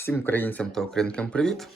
Всім українцям та українкам привіт!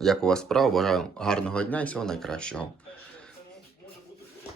Як у вас справа? Бажаю гарного дня і всього найкращого.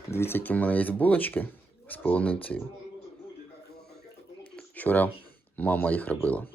Дивіться, які в мене є булочки з полуницею. Вчора мама їх робила.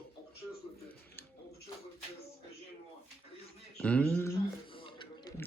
М,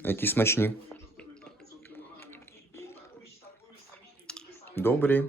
Які смачні. Добрі.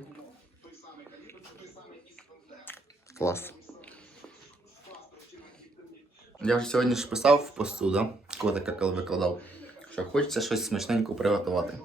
Клас. Я вже сьогодні ж писав в посту, да? Котика, коли викладав, що хочеться щось смачненько приготувати.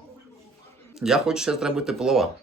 Я хочу ще зробити плова.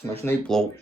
Смачний плов.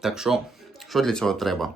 Так що, що для цього треба?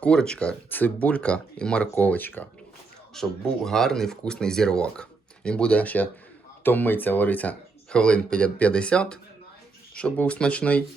Курочка, цибулька і морковочка. Щоб був гарний вкусний зірвак. Він буде ще томиться, вариться хвилин 50, щоб був смачний.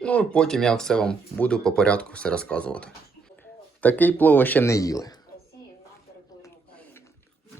Ну і потім я все вам буду по порядку все розказувати. Такий плов ще не їли.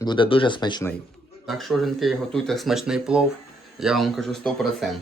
Буде дуже смачний. Так що, жінки, готуйте смачний плов, я вам кажу 100%.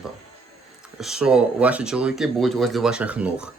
Що ваші чоловіки будуть возле ваших ног.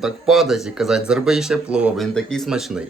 Так падать і казати, зроби ще плов, він такий смачний.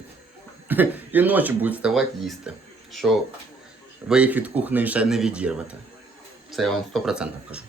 І ночі будуть вставати їсти. Що ви їх від кухні ще не відірвете. Це я вам 100% кажу.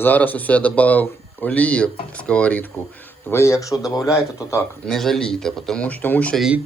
Зараз ось я додав олії в сковорідку. Ви, якщо додаєте, то так, не жалійте, тому що, тому що її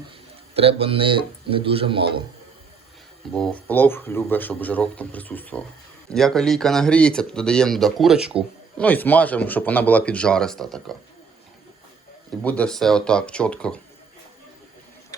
треба не, не дуже мало. Бо в плов любить, щоб жирок там присутствував. Як олійка нагріється, то додаємо туди курочку, ну і смажимо, щоб вона була піджариста така. І буде все отак чітко.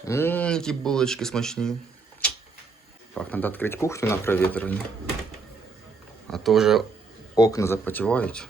Ммм, які булочки смачні. Так, треба відкрити кухню на провітрюванні. А то вже окна запотівають.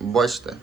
Бачите?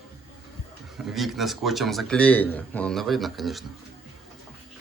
Вікна скотчем заклеєні. Воно не видно, звісно.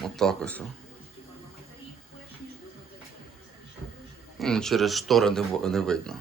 Отак ось. Ну, через штори не, видно.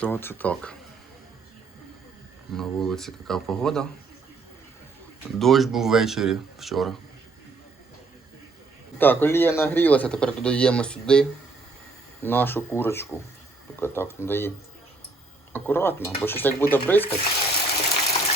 То це так. На вулиці така погода. Дощ був ввечері вчора. Так, олія нагрілася, тепер додаємо сюди нашу курочку. Тільки так надає. Акуратно, бо щось як буде бризкати.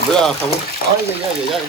Бляха, ви... Ай-яй-яй-яй.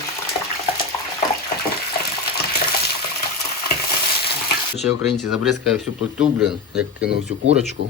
Ще українці забризкає всю плиту, блін, як кинув цю курочку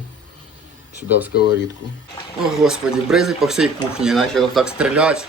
сюди в сковорідку. О, господи, бризить по всій кухні, почав так стріляти.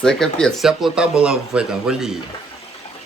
Це капець, вся плита була в, этом, в олії.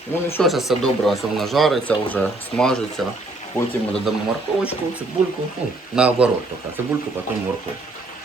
Ну нічого, зараз все добре, ось вона жариться вже, смажиться. Потім ми додамо морковочку, цибульку, ну, наоборот, поки цибульку, потім морковку,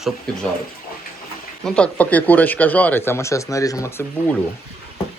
щоб піджарити. Ну так, поки курочка жариться, ми зараз наріжемо цибулю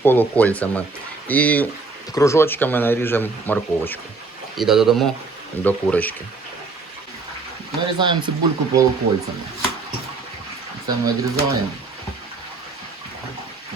полукольцями і кружочками наріжемо морковочку. І додамо до курочки. Нарізаємо цибульку полукольцями. Це ми відрізаємо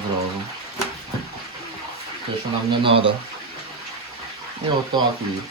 зразу. Те, що нам не треба. І отак її.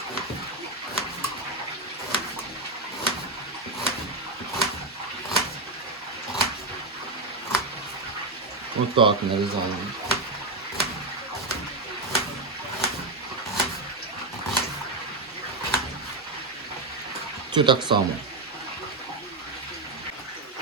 Отак нарізаємо. Цю так само.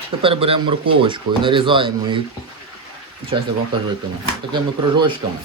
Тепер беремо морковочку і нарізаємо її. Зараз я вам покажу якими. Такими кружочками.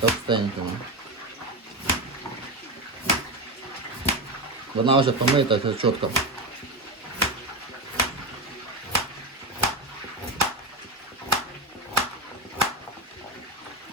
Товстенькими. Вона вже помита, це чітко.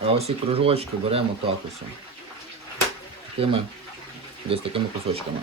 А ось ці кружочки беремо так ось. Такими, десь такими кусочками.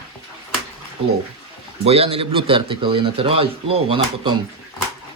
Плов. Бо я не люблю терти, коли натирають плов, вона потім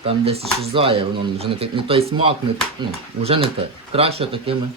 там десь щезає, воно вже не, не той смак, не, ну, вже не те. Краще такими.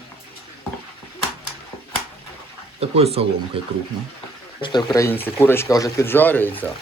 Такою соломкою крупно. Бачите, українці, курочка вже піджарюється.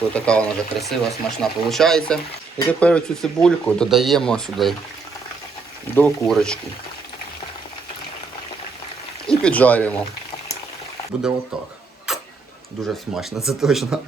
То така вона вже красива, смачна виходить. І тепер цю цибульку додаємо сюди до курочки. І піджарюємо. Буде отак. Дуже смачно, це точно.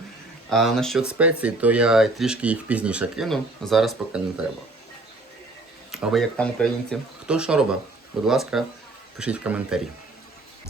А насчет спецій, то я трішки їх пізніше кину, зараз поки не треба. А ви як там українці? Хто що робить? Будь ласка, пишіть в коментарі.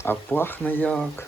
А пахне як.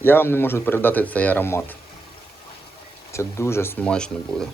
Я вам не можу передати цей аромат. Це дуже смачно буде.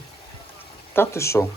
Та ти що?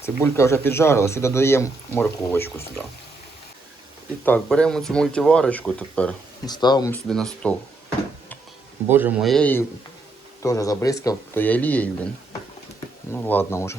Цибулька вже піджарилась і додаємо морковочку сюди. І так, беремо цю мультиварочку тепер ставимо сюди на стол. Боже мой, я її теж забризкав тою олією, блін. Ну ладно уже.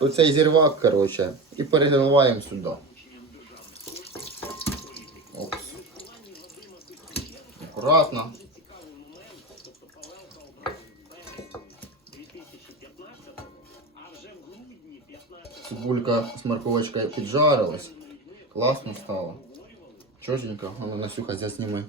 Оцей зірвак, коротше, і переливаємо сюди. Аккуратно. Цибулька з морковочкою піджарилась. Класно стало. Чотенько. А ну, Насюха, засніми.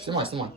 Снимай, снимай.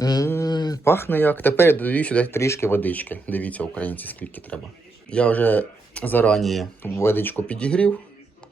М, Пахне як. Тепер я додаю сюди трішки водички. Дивіться, українці, скільки треба. Я вже зарані водичку підігрів.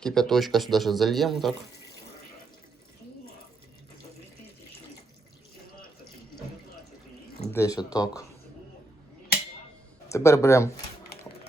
Кипяточка сюди ще зальємо так. Десь отак. Тепер беремо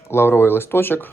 лавровий листочок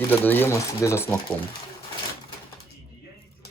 і додаємо сюди за смаком.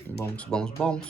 Бамс, бамс, бамс.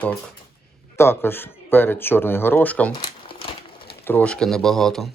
Так. Також перед чорним горошком. Трошки небагато.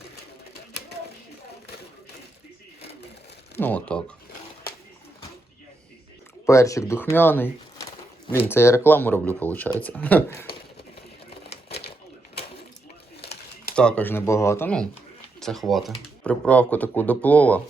Ну отак. Перчик духмяний. Блін, це я рекламу роблю, виходить. Також небагато, ну, це хватить. Приправку таку до плова.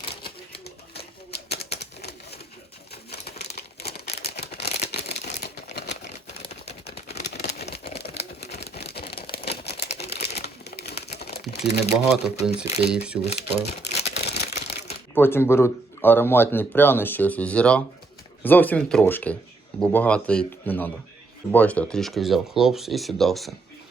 Ці небагато, в принципі, я її всю висипаю. Потім беру ароматні прянощі, ось зіра. Зовсім трошки, бо багато її тут не треба. Бачите, трішки взяв хлопс і сюди все.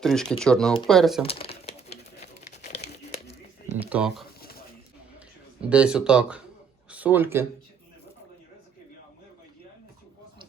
Трішки чорного перця. Так. Десь отак сольки.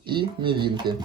І мівінки.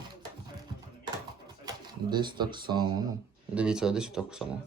Десь так само. Ну, дивіться, десь так само.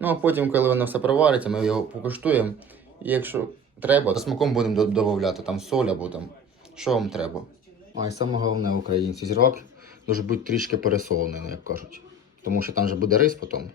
Ну, а потім, коли воно все провариться, ми його покуштуємо. І якщо треба, то смаком будемо до- додавати там соль або там, що вам треба. А і саме головне українці, зірвак дуже бути трішки пересолений, як кажуть. Тому що там же буде рис потім.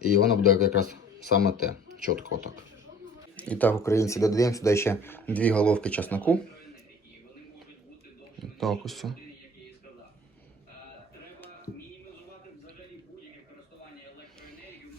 І воно буде якраз саме те, чітко отак. І так, українці, додаємо сюди ще дві головки чесноку. Так ось.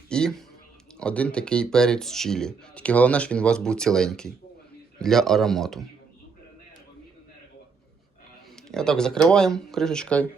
І один такий перець чилі. Тільки головне, щоб він у вас був ціленький для аромату. І отак закриваємо кришечкою.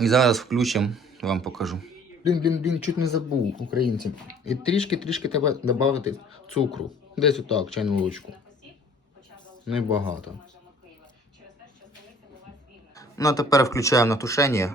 І зараз включимо, вам покажу. Блін, блін, блін, чуть не забув, українці. І трішки-трішки треба додати цукру. Десь отак, чайну ложку. Небагато. Ну, а тепер включаємо на тушення.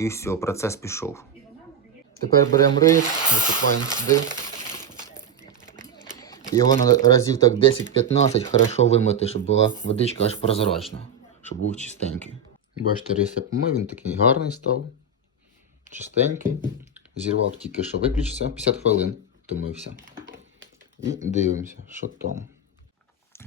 І все, процес пішов. Тепер беремо рис, висипаємо сюди. Його на разів так 10-15 хорошо вимити, щоб була водичка аж прозрачна, щоб був чистенький. Бачите, рис я помив, він такий гарний став. Чистенький. Зірвав тільки що виключився 50 хвилин, томився. І дивимося, що там.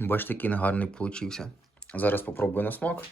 Бачите, який негарний получився. Зараз попробую на смак.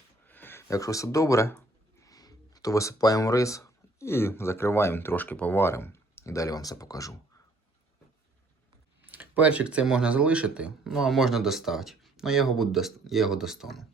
Якщо все добре, то висипаємо рис і закриваємо, трошки поваримо. І далі вам все покажу. Перчик цей можна залишити, ну а можна достати. Ну я його, буду я його достану.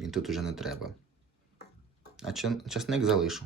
Він тут уже не треба. А часник залишу.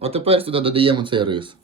А тепер сюди додаємо цей рис.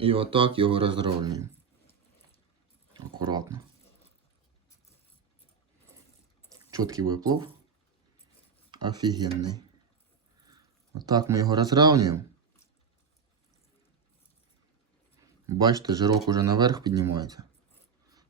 І отак його розровнюємо. Акуратно. Чіткий виплов. Офігенний. Отак ми його розравнюємо. Бачите, жирок уже наверх піднімається.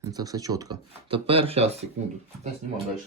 Ну, Це все чітко. Тепер, зараз, секунду. Та знімай далі.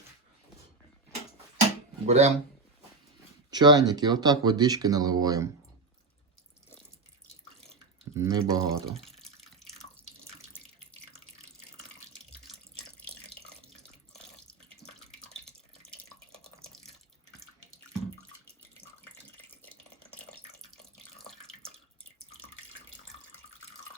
Беремо чайник і отак водички наливаємо небагато.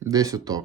Десь отак.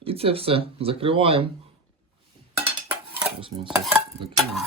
І це все закриваємо. Ось ми це закриємо.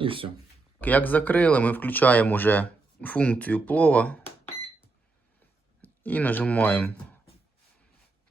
І все. Як закрили, ми включаємо вже функцію плова і нажимаємо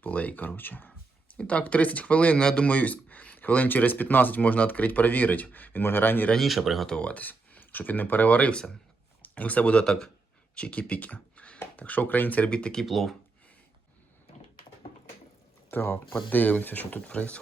play, коротше. І так, 30 хвилин, ну, я думаю, хвилин через 15 можна відкрити, перевірити. Він може рані, раніше приготуватись, щоб він не переварився. І все буде так чікі-піки. Так що українці робіть такий плов. Так, подивимося, що тут відбувається.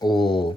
О,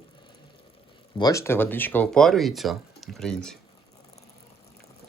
бачите, водичка опарюється, українці.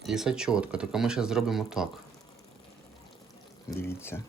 І все чітко, тільки ми зараз зробимо так. Дивіться.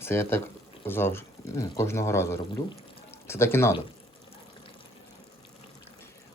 Це я так завжди, ну, кожного разу роблю. Це так і треба.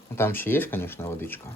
Ну, Там ще є, звісно, водичка.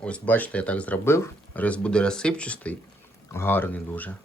Ось бачите, я так зробив. Рис буде розсипчастий, гарний дуже.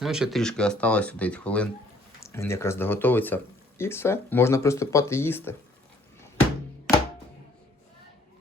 Ну і ще трішки осталось 10 хвилин. Він якраз доготовиться. І все, можна приступати їсти.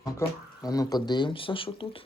Ну-ка, а ну подивимося, що тут.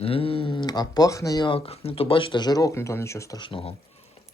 Ммм, а пахне як. Ну то бачите, жирок, ну то нічого страшного.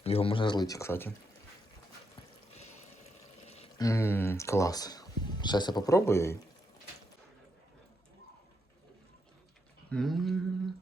Його можна злити, кстати. Ммм, клас. Зараз я попробую. Ммм.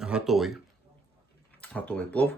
Готовий. Готовий плов.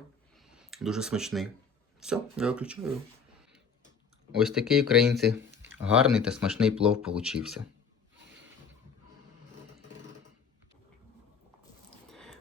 Дуже смачний. Все, я виключаю. Ось такий українці гарний та смачний плов получився.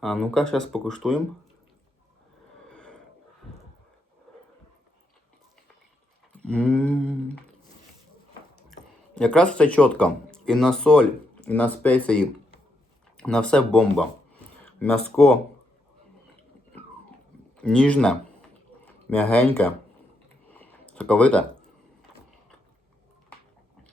А ну-ка, зараз покуштуємо. Якраз все чітко. І на соль, і на спеції. На все бомба. М'яско ніжне, м'ягеньке, соковите.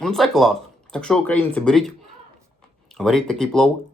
Ну це клас. Так що, українці, беріть, варіть такий плов.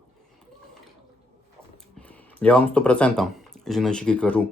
Я вам 100% жіночки кажу.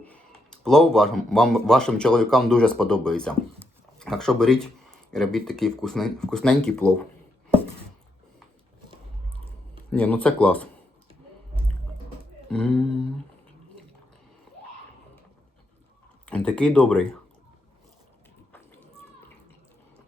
Плов вашим, вам, вашим чоловікам дуже сподобається. Так що беріть і робіть такий вкусний, вкусненький плов. Ні, ну це клас. М. Він такий добрий.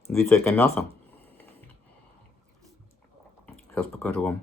Дивіться, яке м'ясо. Зараз покажу вам.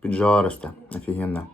Піджаристе, офігенне.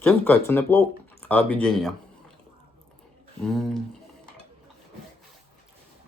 Чесно сказати, це не плов, а об'єднання.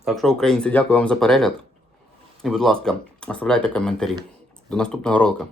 Так що, українці, дякую вам за перегляд. І, будь ласка, оставляйте коментарі. До наступного ролика.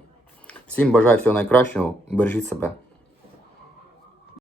Всім бажаю всього найкращого. Бережіть себе.